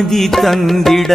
நிம்மதி தந்திட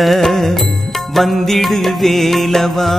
வந்திடு வேலவா.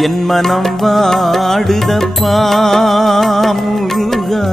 என் மனம் வாடுதப்பா முருகா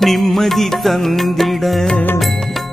நிம்மதி தந்திட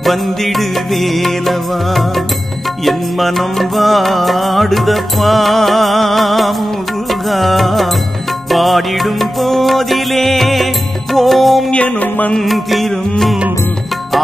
வந்திடு வேலவா. என் மனம் வாடுதப்பா முருகா பாடிடும் போதிலே ஓம் எனும் மந்திரம்.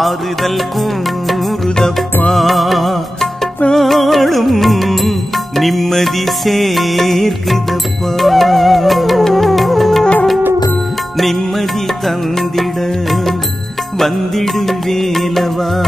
ஆறுதல் கூ அம்மா நாளும் நிம்மதி சேர்க்குதப்பா. நிம்மதி தந்திட வந்திடு வேலவா?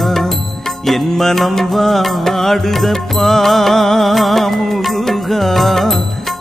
என் மனம் வாடுதப்பா முருகா.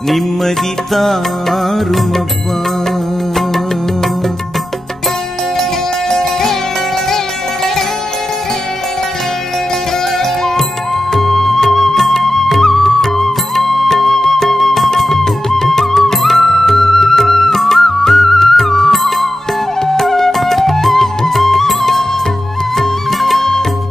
நிம்மதி தாருமப்பா.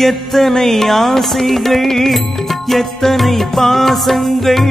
எத்தனை ஆசைகள் எத்தனை பாசங்கள்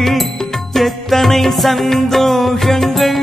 எத்தனை சந்தோஷங்கள்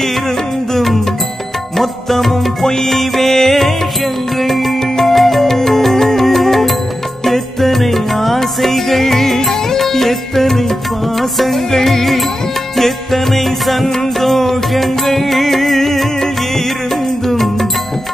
இருந்தும் மொத்தமும் பொய் வேஷங்கள். எத்தனை ஆசைகள் எத்தனை பாசங்கள் எத்தனை சந்தோஷங்கள் இருந்தும்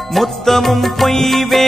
மொத்தமும் பொய் வே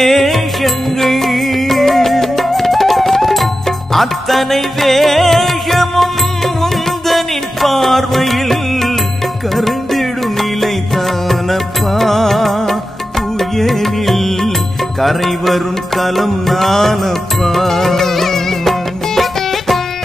அத்தனை வேகமும் உந்தனின் பார்வையில் கருந்திடும் நிலை தானப்பா புயலில் கரை வரும் கலம் நானப்பா?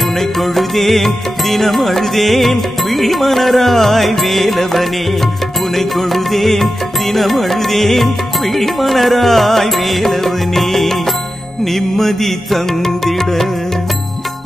உனை கொழுதேன் தினம் அழுதேன் விழிமலராய் வேலவனே. உனை கொழுதேன் தினம் அழுதேன் விழிமலராய் வேலவனே. நிம்மதி தந்திட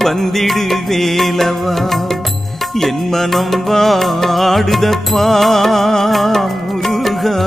வந்திடு வேலவா என் மனம் வாடுதப்பா முருகா.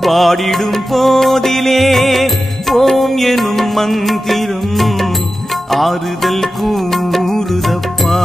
வாடிடும் போதிலே ஓம் எனும் மந்திரம் ஆறுதல் கூறுதப்பா.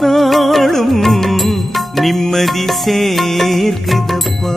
நாளும் நிம்மதி சேர்க்குதப்பா.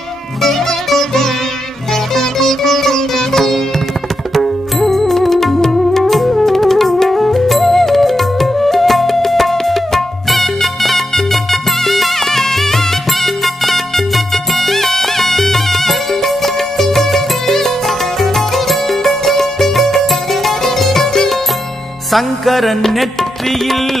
சங்கரன் நெற்றியில்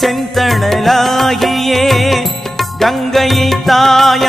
செந்தணலாகியே கங்கையை தாயாக்கினாய்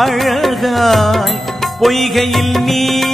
அழகாய் பொய்கையில் நீராடினாய்.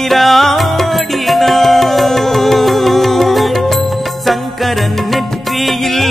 சங்கரன் நெற்றியில்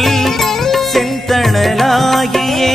செந்தணலாகியே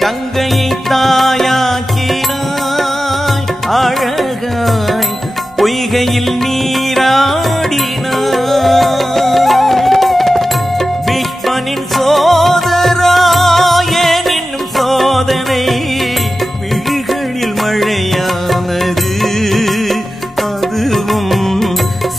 கங்கையை தாயாக்கினாய் அழகாய் பொய்கையில் நீராடினாய்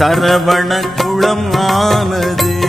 சரவண குளம் ஆனது.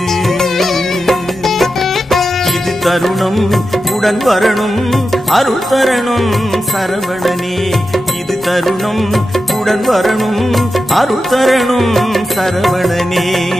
இது தருணம் உடன் வரணும் அருள் தரணும் சரவணனே. இது தருணம் உடன் வரணும் அருள் தரணும் சரவணனே.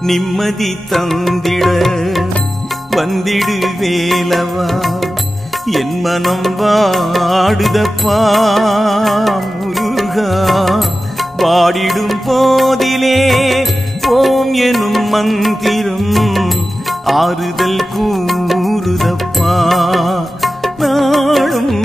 நிம்மதி தந்திட வந்திடு வேலவா. என் மனம் வாடுதப்பா முருகா. பாடிடும் போதிலே ஓம் எனும் மந்திரம் ஆறுதல் கூறுதப்பா. நாளும்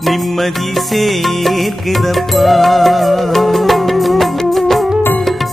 நிம்மதி சேர்க்குதப்பா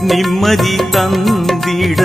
நிம்மதி தந்திட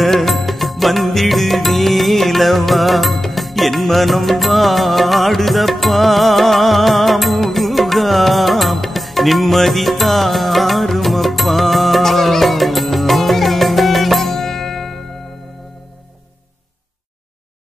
வந்திடு வேலவா. என் மனம் வாடுதப்பா முருகா. நிம்மதி தாரும்